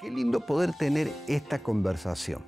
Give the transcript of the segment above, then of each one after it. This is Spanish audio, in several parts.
Qué lindo poder tener esta conversación.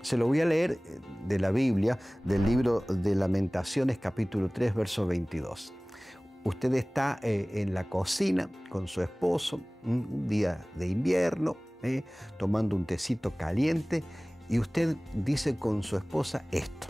Se lo voy a leer eh, de la Biblia, del libro de Lamentaciones capítulo 3, verso 22. Usted está eh, en la cocina con su esposo, un día de invierno, eh, tomando un tecito caliente, y usted dice con su esposa esto,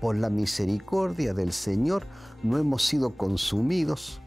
por la misericordia del Señor no hemos sido consumidos,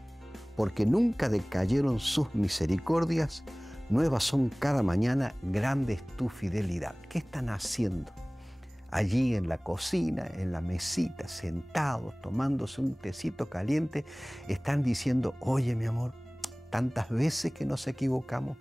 porque nunca decayeron sus misericordias, Nuevas son cada mañana, grande es tu fidelidad. ¿Qué están haciendo? Allí en la cocina, en la mesita, sentados, tomándose un tecito caliente, están diciendo, oye mi amor, tantas veces que nos equivocamos,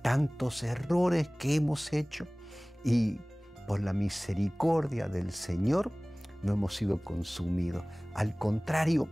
tantos errores que hemos hecho y por la misericordia del Señor no hemos sido consumidos. Al contrario,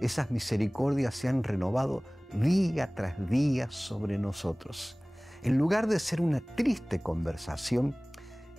esas misericordias se han renovado día tras día sobre nosotros. En lugar de ser una triste conversación,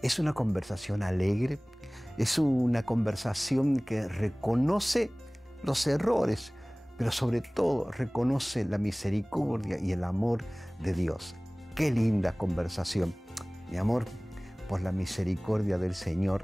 es una conversación alegre, es una conversación que reconoce los errores, pero sobre todo reconoce la misericordia y el amor de Dios. Qué linda conversación. Mi amor, por la misericordia del Señor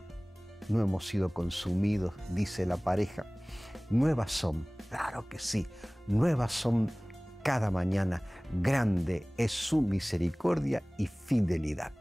no hemos sido consumidos, dice la pareja. Nuevas son, claro que sí, nuevas son cada mañana. Grande es su misericordia y fidelidad.